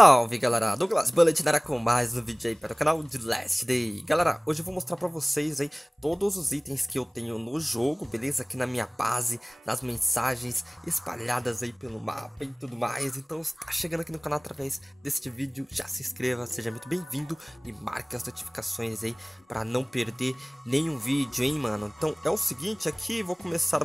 Salve galera, Douglas Bullet na com mais um vídeo aí para o canal de Last Day Galera, hoje eu vou mostrar para vocês aí todos os itens que eu tenho no jogo, beleza? Aqui na minha base, nas mensagens espalhadas aí pelo mapa e tudo mais Então se tá chegando aqui no canal através deste vídeo, já se inscreva, seja muito bem-vindo E marque as notificações aí para não perder nenhum vídeo, hein mano Então é o seguinte, aqui vou começar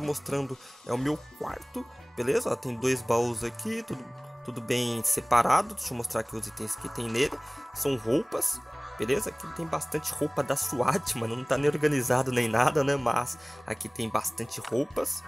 mostrando, é o meu quarto, beleza? Tem dois baús aqui, tudo tudo bem separado. Deixa eu mostrar aqui os itens que tem nele. São roupas, beleza? Aqui tem bastante roupa da SWAT, mano. Não tá nem organizado nem nada, né? Mas aqui tem bastante roupas.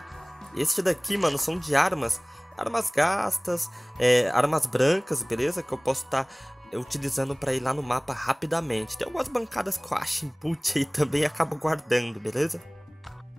Este daqui, mano, são de armas. Armas gastas, é, armas brancas, beleza? Que eu posso estar tá utilizando para ir lá no mapa rapidamente. Tem algumas bancadas que eu acho input aí também acabo guardando, beleza?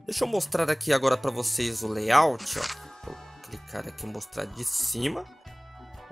Deixa eu mostrar aqui agora para vocês o layout, ó. Vou clicar aqui e mostrar de cima.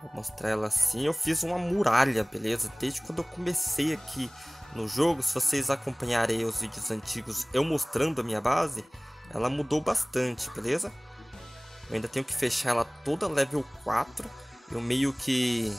Vou mostrar ela assim. Eu fiz uma muralha, beleza? Desde quando eu comecei aqui no jogo, se vocês acompanharem os vídeos antigos eu mostrando a minha base, ela mudou bastante, beleza? Eu ainda tenho que fechar ela toda level 4. Eu meio que...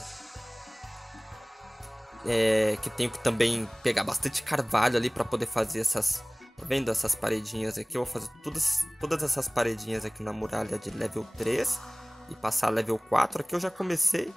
É, que tenho que também pegar bastante carvalho ali para poder fazer essas... Tá vendo essas paredinhas aqui? Eu vou fazer todas, todas essas paredinhas aqui na muralha de level 3 e passar level 4. Aqui eu já comecei,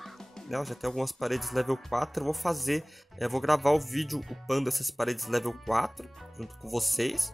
né? Eu já tenho algumas paredes level 4. Eu vou fazer, eu vou gravar o vídeo upando essas paredes level 4 junto com vocês.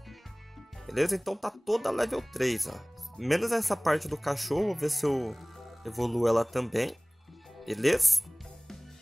Beleza? Então tá toda level 3, ó. Menos essa parte do cachorro, vou ver se eu evoluo ela também. Beleza?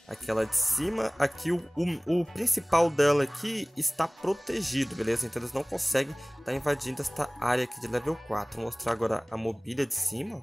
Aquela de cima. Aqui o, o, o, principal dela aqui está protegido, beleza? Então eles não conseguem estar tá invadindo esta área aqui de level 4. Vou mostrar agora a mobília de cima.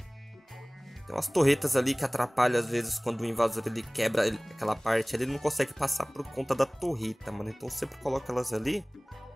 Tem umas torretas ali que atrapalham às vezes quando o invasor ele quebra aquela parte ali, ele não consegue passar por conta da torreta, mano. Então sempre coloca elas ali.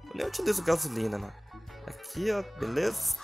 Eu nem utilizo gasolina, mano. Aqui, ó, beleza?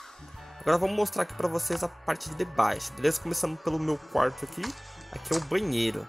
Agora vamos mostrar aqui pra vocês a parte de baixo, beleza? Começando pelo meu quarto aqui. Aqui é o banheiro.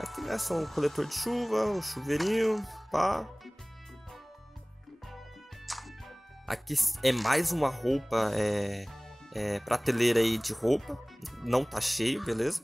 Aqui, né, são o coletor de chuva, o chuveirinho, pá. Aqui é mais uma roupa, é é, prateleira aí de roupa. Não tá cheio, beleza?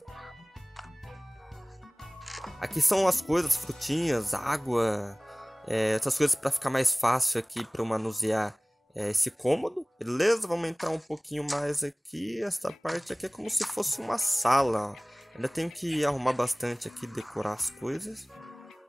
Aqui são as coisas, frutinhas, água, é, essas coisas para ficar mais fácil aqui para eu manusear é, esse cômodo, beleza? Vamos entrar um pouquinho mais aqui, essa parte aqui é como se fosse uma sala, ó. Ainda tenho que arrumar bastante aqui, decorar as coisas.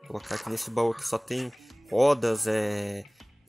Vou colocar aqui nesse baú que só tem rodas, é,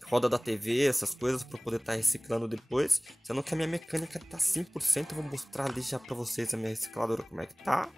roda da TV, essas coisas para poder estar tá reciclando depois. Sendo que a minha mecânica tá 100%, eu vou mostrar ali já para vocês a minha recicladora como é que tá.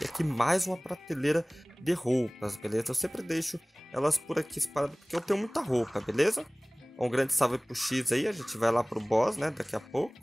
E aqui mais uma prateleira de roupas, beleza? Eu sempre deixo elas por aqui espalhadas porque eu tenho muita roupa, beleza? Um grande salve pro X aí, a gente vai lá pro boss, né, daqui a pouco.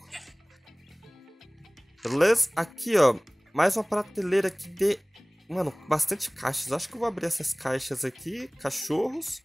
Beleza? Aqui, ó, mais uma prateleira aqui de... Mano, bastante caixas. Acho que eu vou abrir essas caixas aqui. Cachorros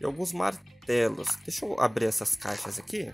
e alguns martelos. Deixa eu abrir essas caixas aqui.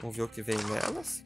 Vamos ver o que vem nelas.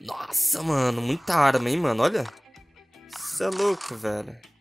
Nossa, mano, muita arma, hein, mano? Olha. Isso é louco, velho.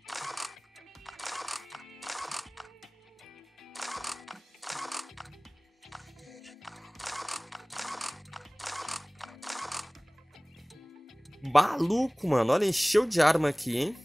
Maluco, mano. Olha, encheu de arma aqui, hein?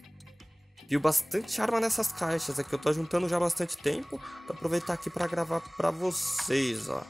Viu bastante arma nessas caixas aqui. Eu tô juntando já bastante tempo. Vou aproveitar aqui pra gravar pra vocês, ó.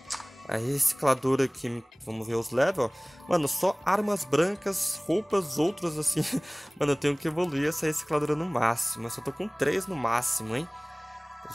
A recicladora aqui, vamos ver os levels. Mano, só armas brancas, roupas, outras assim. Mano, eu tenho que evoluir essa recicladora no máximo. Eu só tô com três no máximo, hein?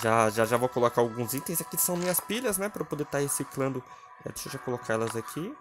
Já, já, já vou colocar alguns itens. Aqui são minhas pilhas, né? Pra eu poder estar tá reciclando. É, deixa eu já colocar elas aqui.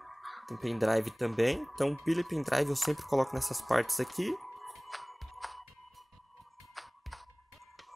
Tem pendrive também. Então, pilha e pendrive eu sempre coloco nessas partes aqui.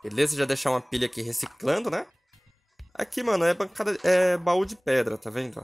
Beleza, já deixar uma pilha aqui reciclando, né? Aqui, mano, é bancada, é baú de pedra, tá vendo?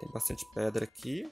Tem bastante pedra aqui.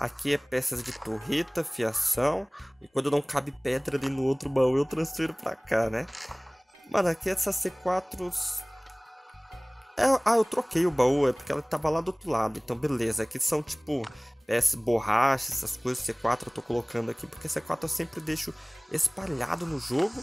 Aqui é peças de torreta, fiação. E quando não cabe pedra ali no outro baú, eu transfiro pra cá, né? Mano, aqui essas C4 É, ah, eu troquei o baú, é porque ela tava lá do outro lado. Então, beleza. Aqui são tipo PS borrachas, essas coisas. C4 eu tô colocando aqui, porque C4 eu sempre deixo espalhado no jogo.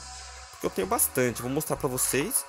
Porque eu tenho bastante. Vou mostrar pra vocês.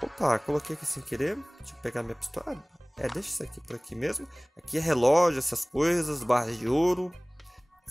Opa, coloquei aqui sem querer. Deixa eu pegar minha pistola. É, deixa isso aqui por aqui mesmo. Aqui é relógio, essas coisas, barras de ouro,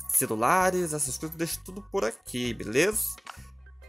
celulares, essas coisas. Deixa tudo por aqui, beleza?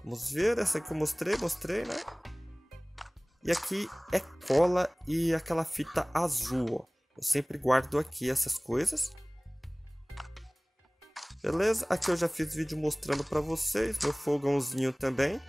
Vamos ver, essa aqui eu mostrei, mostrei, né? E aqui é cola e aquela fita azul, ó. Eu sempre guardo aqui essas coisas. Beleza? Aqui eu já fiz vídeo mostrando pra vocês. Meu fogãozinho também.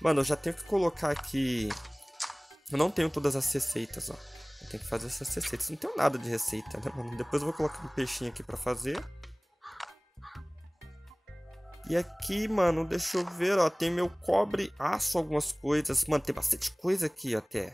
Mano, eu já tenho que colocar aqui... Eu não tenho todas as receitas, ó. Eu tenho que fazer essas receitas. Não tenho nada de receita, né, mano? Depois eu vou colocar um peixinho aqui pra fazer. E aqui, mano, deixa eu ver, ó. Tem meu cobre, aço, algumas coisas. Mano, tem bastante coisa aqui até.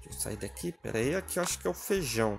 Deixa eu sair daqui. Pera aí, aqui eu acho que é o feijão.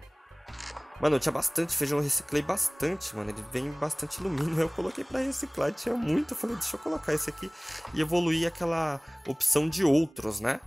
Mano, eu tinha bastante feijão, eu reciclei bastante, mano. Ele vem bastante alumínio. Eu coloquei pra reciclar, tinha muito. Eu falei, deixa eu colocar esse aqui e evoluir aquela opção de outros, né?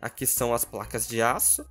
Aqui são as placas de aço.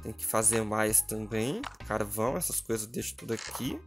Tem que fazer mais também. Carvão, essas coisas, deixo tudo aqui.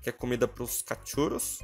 Aqui é comida para os cachorros.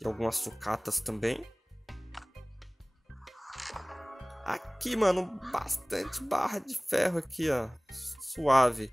E algumas sucatas também. Aqui, mano, bastante barra de ferro aqui, ó. Suave.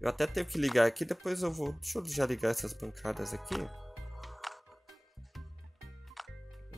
Eu até tenho que ligar aqui, depois eu vou... Deixa eu já ligar essas bancadas aqui.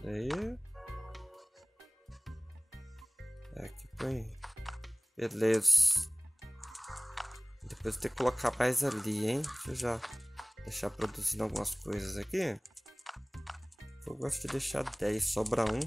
Aí. É, aqui põe. Beleza. Depois eu tenho que colocar mais ali, hein? Deixa eu já deixar produzindo algumas coisas aqui. Eu gosto de deixar 10, sobra um.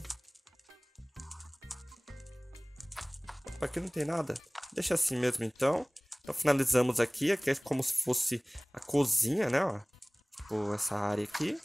Opa, aqui não tem nada. Deixa assim mesmo então. Então finalizamos aqui, aqui é como se fosse a cozinha, né? Ó. Tipo, essa área aqui.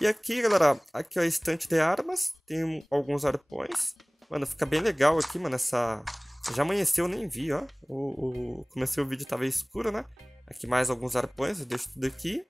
E aqui, galera, aqui é a estante de armas. Tem alguns arpões. Mano, fica bem legal aqui, mano, essa já amanheceu, eu nem vi, ó. O, o, comecei o vídeo, tava escuro, né? Aqui mais alguns arpões, eu deixo tudo aqui.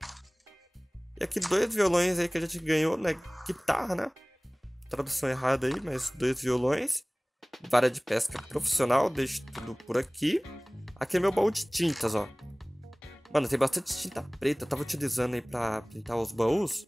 E aqui dois violões aí que a gente ganhou, né? Guitarra, né? Tradução errada aí, mas dois violões. Vara de pesca profissional, deixo tudo por aqui. Aqui é meu baú de tintas, ó. Mano, tem bastante tinta preta, eu tava utilizando aí pra pintar os baús.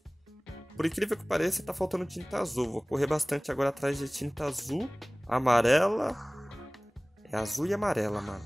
Por incrível que pareça, tá faltando tinta azul. Vou correr bastante agora atrás de tinta azul, amarela é azul e amarela, mano.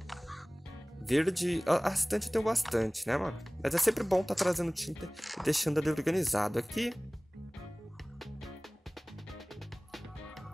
Verde, a, a estante eu tenho bastante, né, mano? Mas é sempre bom tá trazendo tinta e deixando ali organizado. Aqui,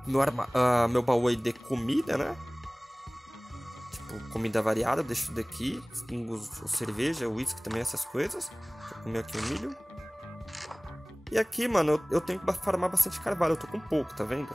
meu, arma, uh, meu baú aí de comida, né? Tipo, comida variada, deixo daqui. Cerveja, uísque também, essas coisas. Vou comer aqui o milho. E aqui, mano, eu, eu tenho que farmar bastante carvalho. Eu tô com pouco, tá vendo?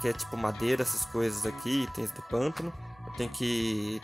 Que é tipo madeira, essas coisas aqui, itens do pântano. Eu tenho que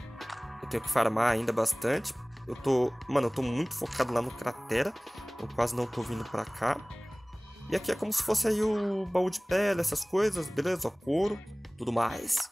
eu tenho que farmar ainda bastante. Eu tô, mano, eu tô muito focado lá no cratera, então quase não tô vindo pra cá. E aqui é como se fosse aí o baú de pele, essas coisas, beleza? O couro, tudo mais.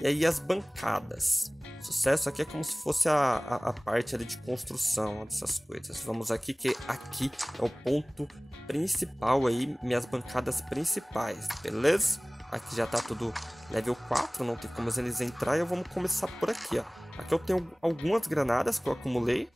E aí as bancadas. Sucesso aqui é como se fosse a, a, a, parte ali de construção dessas coisas. Vamos aqui que aqui é o ponto principal aí, minhas bancadas principais, beleza? Aqui já tá tudo level 4, não tem como eles entrar. E vamos começar por aqui, ó. Aqui eu tenho algumas granadas que eu acumulei,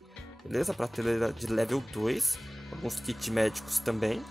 beleza? Prateleira de level 2. Alguns kits médicos também.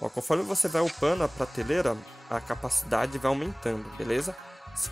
Ó, conforme você vai upando a prateleira, a capacidade vai aumentando, beleza?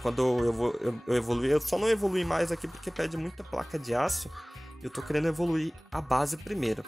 Quando eu, vou, eu, eu evoluir, eu só não evolui mais aqui porque pede muita placa de aço. Eu tô querendo evoluir a base primeiro.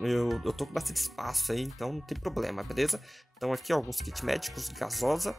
Eu, eu tô com bastante espaço aí, então não tem problema, beleza? Então aqui ó, alguns kits médicos, gasosa.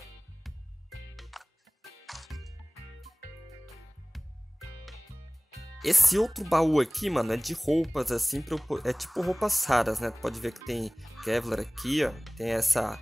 Esse outro baú aqui, mano, é de roupas, assim, é tipo roupas raras, né? Pode ver que tem Kevlar aqui, ó. Tem essa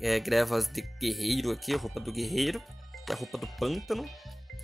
é, grevas de guerreiro aqui, roupa do guerreiro. Tem a roupa do pântano.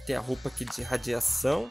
Tem a roupa aqui de radiação.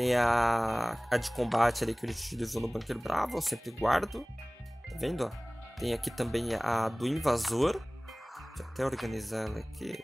Tem a, a de combate ali que a gente utilizou no Banqueiro Bravo, eu sempre guardo. Tá vendo? Tem aqui também a do Invasor. Deixa eu até organizar ela aqui.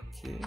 aqui.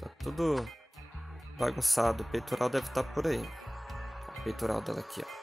Tá tudo bagunçado. O peitoral deve estar tá por aí. O peitoral dela aqui, ó.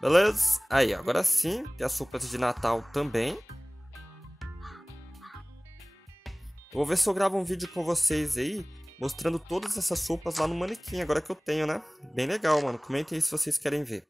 Beleza? Aí, agora sim, tem as roupas de Natal também. Vou ver se eu gravo um vídeo com vocês aí, mostrando todas essas roupas lá no manequim, agora que eu tenho, né? Bem legal, mano. Comentem aí se vocês querem ver.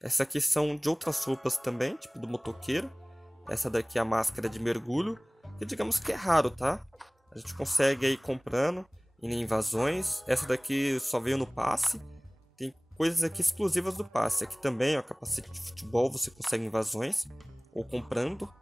Essas aqui são de outras roupas também, tipo do motoqueiro. Essa daqui é a máscara de mergulho, que digamos que é raro, tá? A gente consegue aí comprando em invasões. Essa daqui só veio no passe. Tem coisas aqui exclusivas do passe. Aqui também, ó, capacete de futebol, você consegue invasões. Ou comprando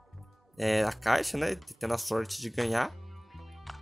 é, a caixa, né? Tendo a sorte de ganhar.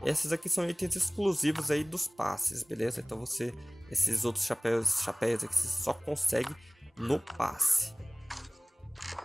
Esses aqui são itens exclusivos aí dos passes, beleza? Então você, esses outros chapéus, chapéus aqui você só consegue no passe.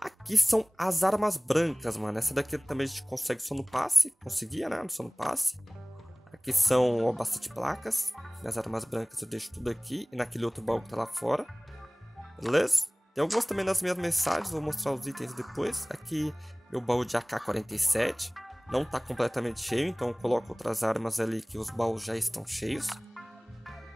Aqui são as armas brancas, mano. Essa daqui também a gente consegue só no passe. Conseguia, né? Só no passe. Aqui são ó, bastante placas. As armas brancas eu deixo tudo aqui. E naquele outro baú que tá lá fora. Beleza? Tem algumas também nas minhas mensagens. Vou mostrar os itens depois. Aqui meu baú de AK-47. Não tá completamente cheio. Então eu coloco outras armas ali que os baús já estão cheios.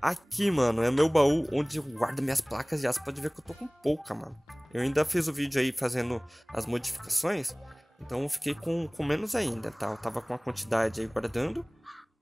Aqui, mano, é meu baú onde eu guardo minhas placas de aço. Pode ver que eu tô com pouca, mano. Eu ainda fiz o vídeo aí fazendo as modificações. Então eu fiquei com, com menos ainda, tá? Eu tava com a quantidade aí guardando.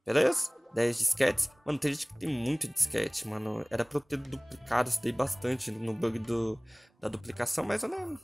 Beleza? 10 disquetes. Mano, tem gente que tem muito disquete, mano. Era pra eu ter duplicado isso daí bastante no bug do, da duplicação, mas eu não...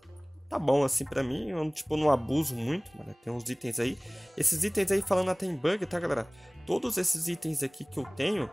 Tá bom assim pra mim, eu tipo, não abuso muito, mano. Tem uns itens aí. Esses itens aí falando até em bug, tá, galera? Todos esses itens aqui que eu tenho,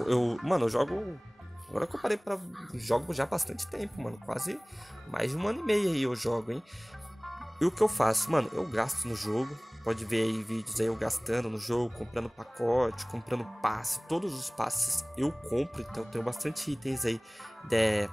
eu, eu, mano, eu jogo. Agora que eu parei pra. Jogo já há bastante tempo, mano. Quase mais de um ano e meio aí eu jogo, hein? E o que eu faço? Mano, eu gasto no jogo. Pode ver aí vídeos aí eu gastando no jogo, comprando pacote, comprando passe. Todos os passes eu compro, então tenho bastante itens aí de,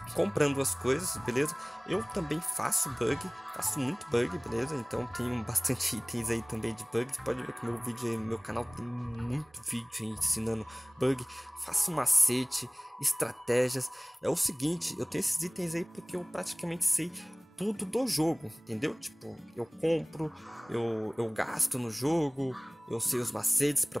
comprando as coisas, beleza? Eu também faço bug, faço muito bug, beleza? Então tenho bastante itens aí também de bugs. Pode ver que meu vídeo meu canal tem muito vídeo ensinando bug. Faço macete, estratégias. É o seguinte, eu tenho esses itens aí porque eu praticamente sei tudo do jogo, entendeu? Tipo, eu compro, eu, eu gasto no jogo, eu sei os macetes para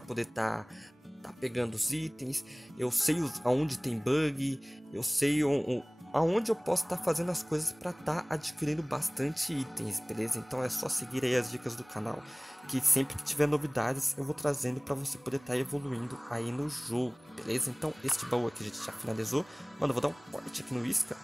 poder estar tá, tá pegando os itens, eu sei os, aonde tem bug, eu sei o, aonde eu posso estar tá fazendo as coisas para estar tá adquirindo bastante itens, beleza? Então é só seguir aí as dicas do canal, que sempre que tiver novidades eu vou trazendo para você poder estar tá evoluindo aí no jogo, beleza? Então este baú aqui a gente já finalizou, mano, eu vou dar um corte aqui no isca,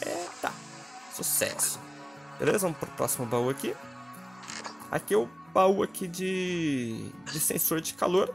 é, tá, sucesso, beleza? Vamos pro próximo baú aqui, aqui é o baú aqui de, de sensor de calor,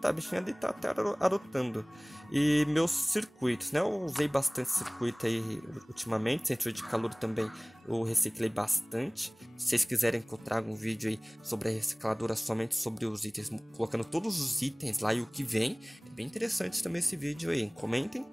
tá, a bichinha ali tá até arotando. E meus circuitos, né? Eu usei bastante circuito aí ultimamente, centro de calor também eu reciclei bastante. Se vocês quiserem que eu traga um vídeo aí sobre a recicladora somente sobre os itens, colocando todos os itens lá e o que vem, é bem interessante também esse vídeo aí. Comentem.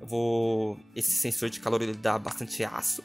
Eu vou esse sensor de calor ele dá bastante aço,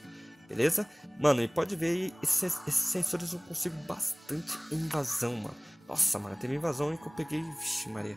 beleza? Mano, e pode ver esses, esses sensores eu consigo bastante invasão, mano. Nossa, mano, teve invasão que eu peguei, vixe, Maria.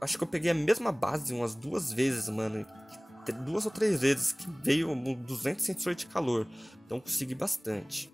Acho que eu peguei a mesma base umas duas vezes, mano. Duas ou três vezes que veio 200 sensores de calor. Então consegui bastante.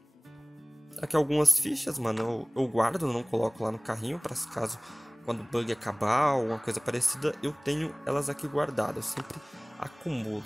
Aqui algumas fichas, mano. Eu, eu guardo, não coloco lá no carrinho. Para caso quando o bug acabar ou alguma coisa parecida, eu tenho elas aqui guardadas. Eu sempre acumulo.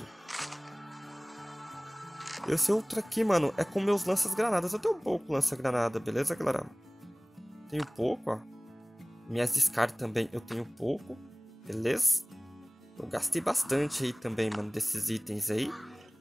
Esse outro aqui, mano, é com meus lanças-granadas. Eu tenho um pouco lança-granada, beleza, galera? Tenho pouco, ó. Minhas descargas também eu tenho pouco. Beleza? Eu gastei bastante aí também, mano, desses itens aí.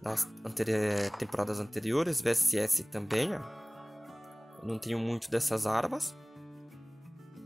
Nas anteri temporadas anteriores. VSS também, ó. Eu não tenho muito dessas armas.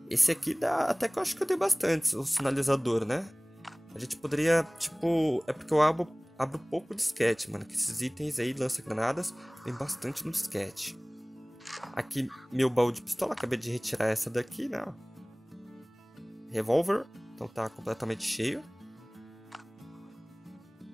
Esse aqui dá... Até que eu acho que eu tenho bastante, o sinalizador, né? A gente poderia, tipo... É porque eu abro, abro pouco disquete, mano. Que esses itens aí, lança-granadas, vem bastante no disquete. Aqui, meu baú de pistola. Acabei de retirar essa daqui, né? Revolver então tá completamente cheio.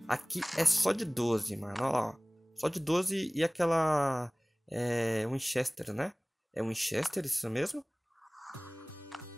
Aqui é só de 12, mano. Olha lá, ó. Só de 12 e aquela... É... Winchester, né? É Winchester, isso mesmo?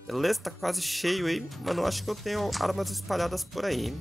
Beleza, tá quase cheio aí. Mano, eu acho que eu tenho armas espalhadas por aí.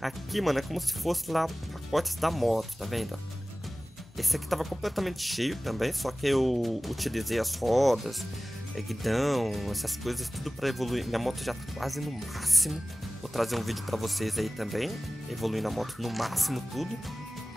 Aqui, mano, é como se fosse lá pacotes da moto, tá vendo? Esse aqui tava completamente cheio também, só que eu utilizei as rodas, guidão, essas coisas, tudo para evoluir. Minha moto já tá quase no máximo, Vou trazer um vídeo para vocês aí também, evoluindo a moto no máximo tudo.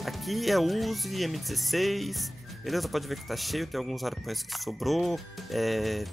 Aqui é Uzi M16, beleza? Pode ver que tá cheio, tem alguns arpões que sobrou, é,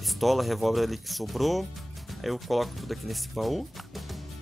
pistola, revólver ali que sobrou. Aí eu coloco tudo aqui nesse baú.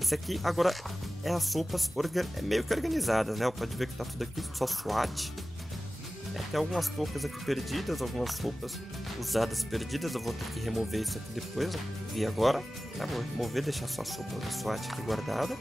Esse aqui agora é as roupas é meio que organizadas, né? Pode ver que tá tudo aqui, só SWAT. É, tem algumas poucas aqui perdidas, algumas roupas usadas perdidas. Eu vou ter que remover isso aqui depois, vi agora. Tá, vou remover, deixar só a roupas da SWAT aqui guardada.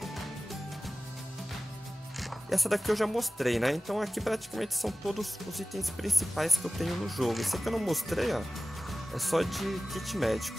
Essa daqui eu já mostrei, né? Então aqui praticamente são todos os itens principais que eu tenho no jogo. Esse aqui eu não mostrei, ó. É só de kit médico.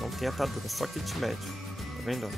Não tem atadura, só kit médico. Tá vendo?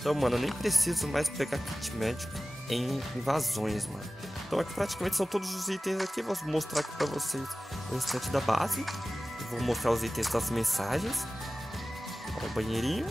Então, mano, eu nem preciso mais pegar kit médico em invasões, mano. Então aqui praticamente são todos os itens aqui. Vou mostrar aqui pra vocês o restante da base. vou mostrar os itens das mensagens. Ó, o banheirinho.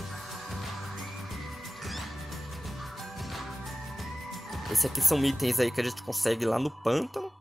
Esse aqui são itens aí que a gente consegue lá no pântano.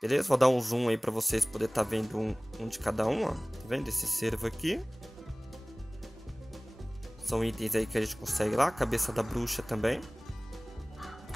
Beleza? Vou dar um zoom aí pra vocês poderem estar tá vendo um, um, de cada um, ó. Tá vendo esse servo aqui? São itens aí que a gente consegue lá. Cabeça da bruxa também.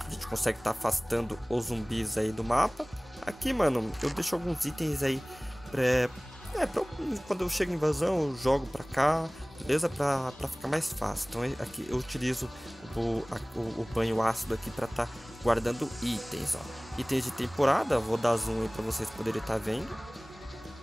A gente consegue estar tá afastando os zumbis aí do mapa. Aqui, mano, eu deixo alguns itens aí pra... É, pra, quando eu chego em invasão, eu jogo pra cá, beleza? Pra, pra ficar mais fácil. Então aqui eu utilizo o, a, o, o banho ácido aqui pra estar tá guardando itens, ó itens de temporada. Vou dar zoom aí pra vocês poderem estar tá vendo.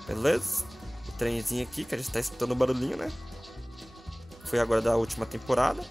Beleza? O trenzinho aqui, que a gente tá escutando o barulhinho, né? Foi agora da última temporada.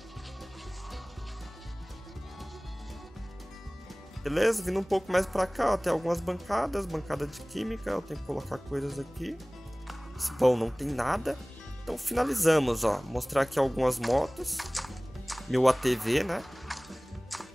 Beleza, vindo um pouco mais pra cá, ó, tem algumas bancadas, bancada de química, eu tenho que colocar coisas aqui. Baú não tem nada. Então finalizamos, ó, mostrar aqui algumas motos. Meu ATV, né?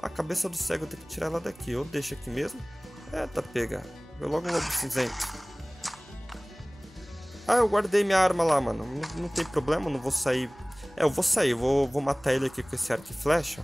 A cabeça do cego eu tenho que tirar ela daqui. Ou deixa aqui mesmo. É, tá pega. Vou logo um lobo cinzento. Ah, eu guardei minha arma lá, mano. Não, não tem problema, não vou sair. É, eu vou sair. Vou, vou matar ele aqui com esse arco e flecha.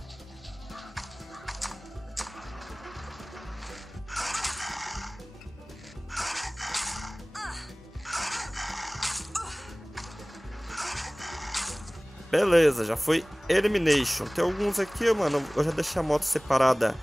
Beleza, já foi Elimination. Tem alguns aqui, mano, eu já deixei a moto separada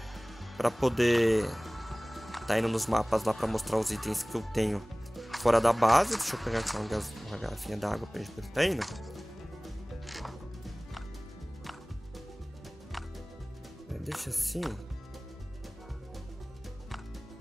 pra poder tá indo nos mapas lá pra mostrar os itens que eu tenho fora da base. Deixa eu pegar aqui uma, garrafinha d'água pra gente poder tá indo. Deixa assim.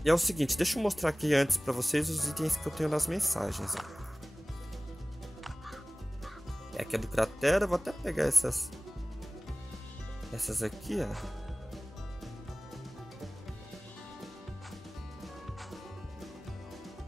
E é o seguinte, deixa eu mostrar aqui antes pra vocês os itens que eu tenho nas mensagens. Ó. Aqui é do cratera, vou até pegar essas essas aqui, ó.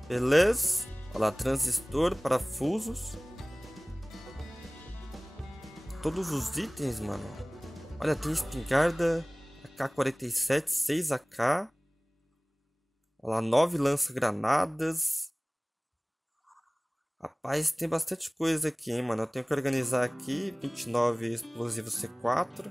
Beleza? Olha lá, transistor, parafusos. Todos os itens, mano. Olha, tem espingarda, AK-47, 6 AK. Olha lá, 9 lança-granadas. Rapaz, tem bastante coisa aqui, hein, mano. Eu tenho que organizar aqui. 29 explosivo C4.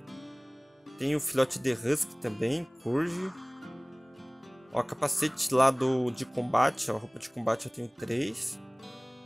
Tem o filhote de Husky também, Curge. Ó, capacete lá do, de combate, ó. Roupa de combate eu tenho 3.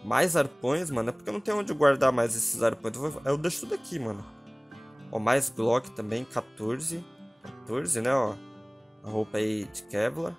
Mais arpões, mano. É porque eu não tenho onde guardar mais esses arpões. Eu, vou, eu deixo tudo aqui, mano. Ó, mais Glock também, 14. 14, né, ó. A roupa aí de Kevlar.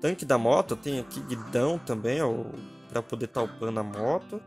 Tanque da moto, tenho aqui guidão também, ó para poder estar upando a moto.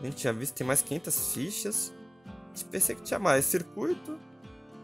Nem tinha visto, tem mais 500 fichas. Pensei que tinha mais. Circuito,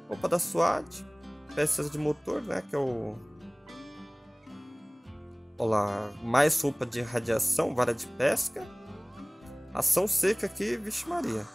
roupa da SWAT, peças de motor, né? Que é o. Olá, mais roupa de radiação, vara de pesca. Ação seca aqui, vixe Maria.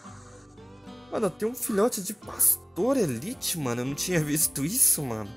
Mano, tem um filhote de pastor elite, mano. Eu não tinha visto isso, mano.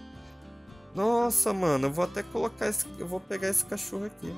Nossa, mano, eu vou até colocar esse. Eu vou pegar esse cachorro aqui.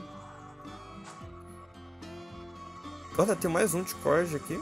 Olha, tem mais um de corja aqui.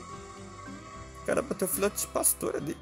Caramba, tem um filhote de pastor ali.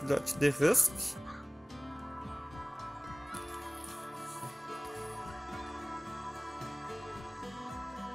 Filhote de husky.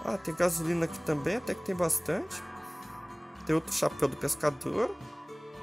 Ah, tem gasolina aqui também, até que tem bastante. Tem outro chapéu do pescador.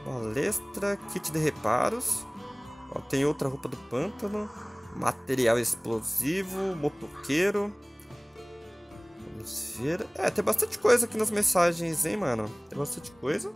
Balestra, kit de reparos. Ó, tem outra roupa do pântano. Material explosivo, motoqueiro. Vamos ver. É, tem bastante coisa aqui nas mensagens, hein, mano? Tem bastante coisa.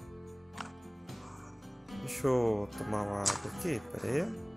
Deixa eu tomar uma água aqui, pera aí.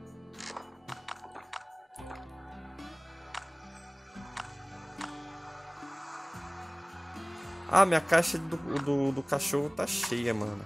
Ah, minha caixa do, do, do, cachorro tá cheia, mano.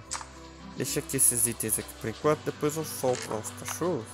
Deixa aqui esses itens aqui por enquanto, depois eu solto os cachorros.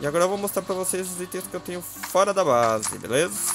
E agora eu vou mostrar pra vocês os itens que eu tenho fora da base, beleza?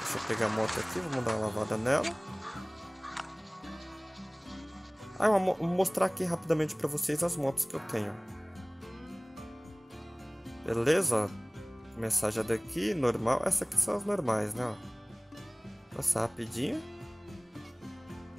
Deixa eu pegar a moto aqui, vamos dar uma lavada nela. Ah, eu vou mostrar aqui rapidamente pra vocês as motos que eu tenho. Beleza? Já daqui, normal. Essas aqui são as normais, né? Passar rapidinho.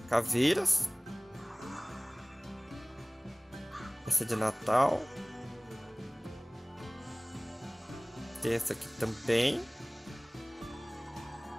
Caveiras. Essa é de Natal. Tem essa aqui também.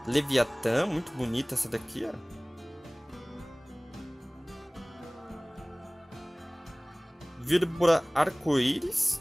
Leviatã, muito bonita essa daqui, ó. Vírbora arco-íris.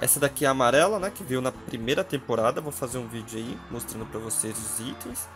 Essa daqui é a amarela, né? Que veio na primeira temporada. Vou fazer um vídeo aí mostrando pra vocês os itens.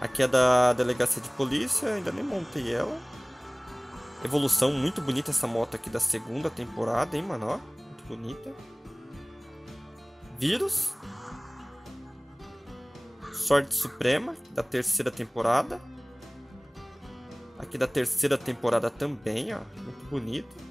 Aqui é da delegacia de polícia. Ainda nem montei ela. Evolução, muito bonita essa moto aqui da segunda temporada, hein, mano? Ó bonita. Vírus. Sorte Suprema, da terceira temporada. Aqui da terceira temporada também, ó. Muito bonito.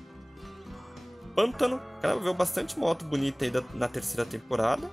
Pântano. Cara, veio bastante moto bonita aí da, na terceira temporada.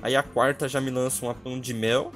Aí a quarta já me lança uma pão de mel.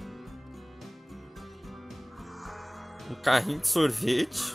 Um carrinho de sorvete.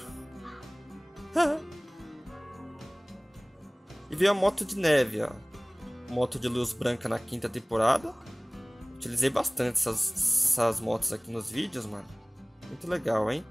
E veio a moto de neve, ó. Moto de luz branca na quinta temporada. Utilizei bastante essas, essas motos aqui nos vídeos, mano. Muito legal, hein?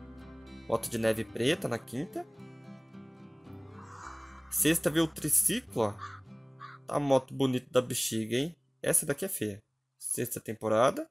Moto de neve preta na quinta. Sexta veio o triciclo. Tá a moto bonita da bexiga, hein? Essa daqui é feia. Sexta temporada.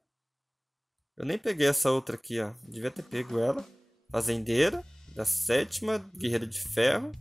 Eu nem peguei essa outra aqui, ó. Devia ter pego ela. Fazendeira. Da sétima. Guerreiro de ferro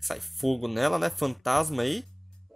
sai fogo nela, né? Fantasma aí,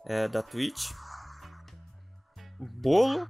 é, da Twitch. Bolo,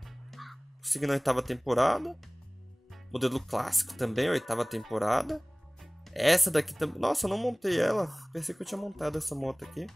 seguindo a oitava temporada. Modelo clássico também, oitava temporada. Essa daqui também. Nossa, eu não montei ela. Pensei que eu tinha montado essa moto aqui.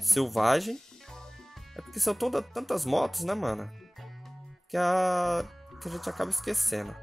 Selvagem. É porque são toda, tantas motos, né, mano? Que a, que a gente acaba esquecendo.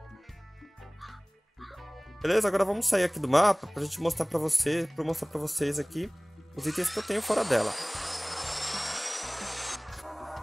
Beleza, agora vamos sair aqui do mapa pra gente mostrar pra você, pra mostrar pra vocês aqui os itens que eu tenho fora dela.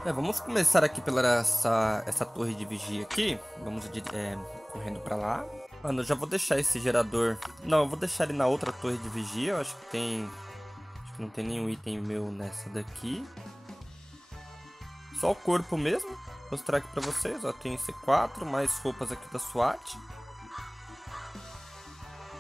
É, vamos começar aqui pela essa, essa torre de vigia aqui. Vamos é, correndo pra lá. Mano, eu já vou deixar esse gerador... Não, eu vou deixar ele na outra torre de vigia. Eu acho que tem... Acho que não tem nenhum item meu nessa daqui. Só o corpo mesmo. Vou mostrar aqui pra vocês, ó. Tem C4, mais roupas aqui da SWAT.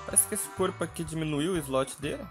Parece que esse corpo aqui diminuiu o slot dele.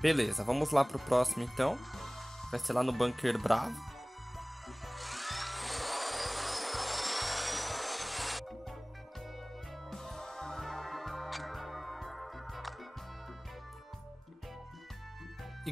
Beleza, vamos lá pro próximo então. Vai ser lá no Bunker Bravo.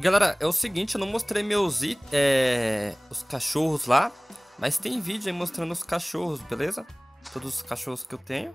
Galera, é o seguinte, eu não mostrei meus é, os cachorros lá, mas tem vídeo aí mostrando os cachorros, beleza? Todos os cachorros que eu tenho.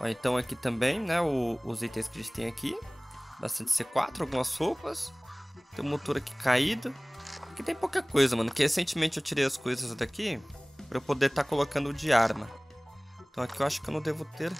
Ó, então aqui também, né, o, os itens que a gente tem aqui. Bastante C4, algumas roupas. Tem um motor aqui caído. Aqui tem pouca coisa, mano, que recentemente eu tirei as coisas daqui pra eu poder estar tá colocando de arma. Então aqui eu acho que eu não devo ter...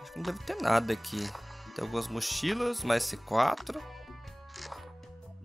Acho que não devo ter nada aqui. Tem algumas mochilas, mais C4.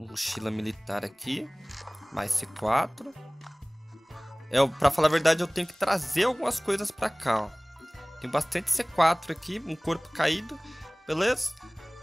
Mochila militar aqui, mais C4. É, pra falar a verdade, eu tenho que trazer algumas coisas pra cá, ó. Tem bastante C4 aqui, um corpo caído, beleza?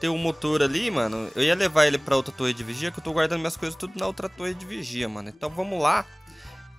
Tem um motor ali, mano. Eu ia levar ele pra outra torre de vigia, que eu tô guardando minhas coisas tudo na outra torre de vigia, mano. Então vamos lá.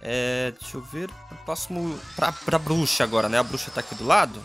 É, deixa eu ver. Próximo. Pra, pra bruxa agora, né? A bruxa tá aqui do lado.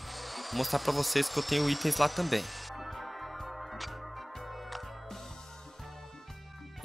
Vou mostrar pra vocês que eu tenho itens lá também.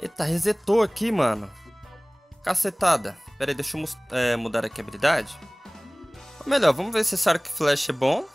Eita, resetou aqui, mano. Cacetada. Pera aí, deixa eu é, mudar aqui a habilidade. Melhor, vamos ver se esse arco flash é bom.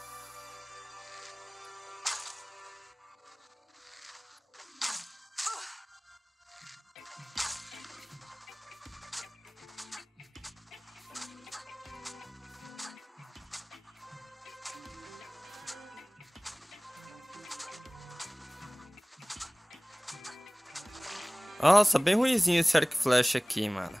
Nossa, bem ruimzinho esse arco flash aqui, mano.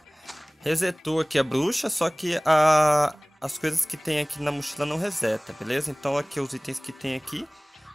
Resetou aqui a bruxa, só que a, as coisas que tem aqui na mochila não reseta, beleza? Então aqui os itens que tem aqui.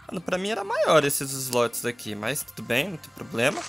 Mano, pra mim era maior esses slots aqui, mas tudo bem, não tem problema.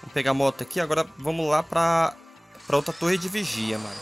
Vamos pegar a moto aqui, agora vamos lá pra, pra outra torre de vigia, mano.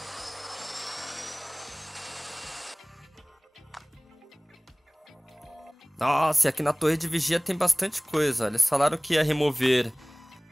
Nossa, e aqui na torre de vigia tem bastante coisa. Eles falaram que ia remover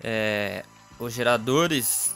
é, os geradores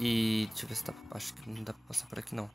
e... Deixa eu ver se dá... Acho que não dá pra passar por aqui, não.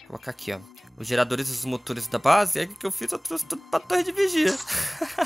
Vou colocar aqui, ó. Os geradores e os motores da base. Aí, o que eu fiz? Eu trouxe tudo pra torre de vigia.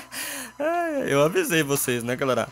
eu avisei vocês, né, galera?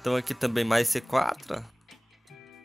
Então aqui também mais C4.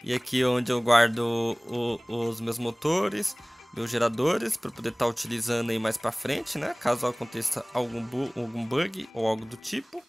E aqui onde eu guardo o, os meus motores, meus geradores, para poder estar tá utilizando aí mais para frente, né? Caso aconteça algum, bu algum bug ou algo do tipo.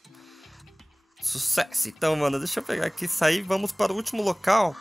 Sucesso! Então, mano, deixa eu pegar aqui sair. Vamos para o último local,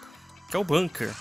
que é o bunker.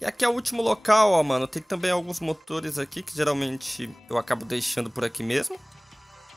E aqui é o último local, ó, mano. Tem também alguns motores aqui que geralmente eu acabo deixando por aqui mesmo.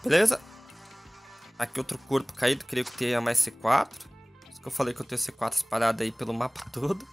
Beleza? Aqui outro corpo caído, creio que tenha mais C4. Isso que eu falei que eu tenho C4 espalhado aí pelo mapa todo.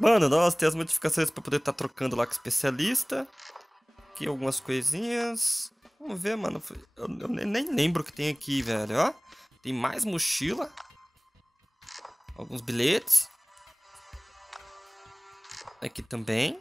Mano, nossa, tem as modificações pra poder estar tá trocando lá com especialista. Aqui algumas coisinhas. Vamos ver, mano. Eu, eu nem lembro o que tem aqui, velho, ó. Tem mais mochila. Alguns bilhetes. Aqui também.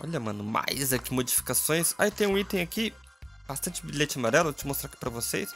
Olha, mano, mais aqui modificações. Aí tem um item aqui, bastante bilhete amarelo, vou te mostrar aqui pra vocês.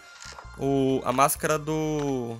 O, a máscara do,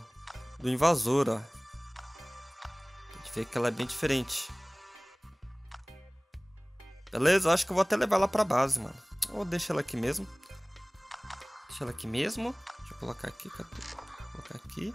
do invasor, ó. Ver que ela é bem diferente. Beleza? Acho que eu vou até levar ela pra base, mano. Ou deixa ela aqui mesmo. Deixa ela aqui mesmo. Deixa eu colocar aqui? Vou colocar aqui.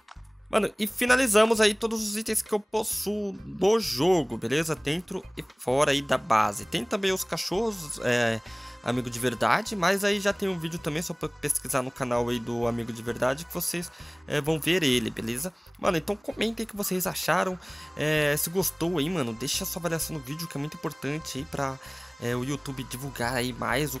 Mano, e finalizamos aí todos os itens que eu possuo do jogo, beleza? Dentro e fora aí da base. Tem também os cachorros, é, amigo de verdade, mas aí já tem um vídeo também, só pra pesquisar no canal aí do amigo de verdade, que vocês é, vão ver ele, beleza? Mano, então comentem o que vocês acharam, é, se gostou aí, mano, deixa sua avaliação no vídeo, que é muito importante aí pra é, o YouTube divulgar aí mais o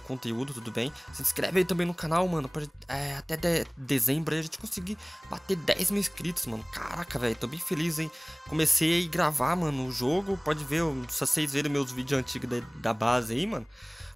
conteúdo, tudo bem? Se inscreve aí também no canal, mano, pra, é, até de dezembro aí a gente conseguir bater 10 mil inscritos, mano. Caraca, velho, tô bem feliz, hein? Comecei a gravar, mano, o jogo, pode ver, se vocês verem meus vídeos antigos da, da base aí, mano.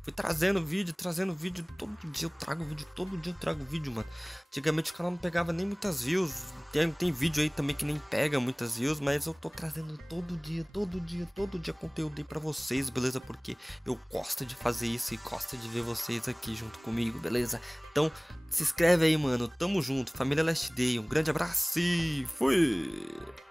Fui trazendo vídeo, trazendo vídeo, todo dia eu trago vídeo, todo dia eu trago vídeo, mano. Antigamente o canal não pegava nem muitas views. Tem, tem vídeo aí também que nem pega muitas views, mas eu tô trazendo todo dia, todo dia, todo dia conteúdo aí pra vocês, beleza? Porque eu gosto de fazer isso e gosto de ver vocês aqui junto comigo, beleza? Então, se inscreve aí, mano. Tamo junto. Família Last Day, um grande abraço e fui!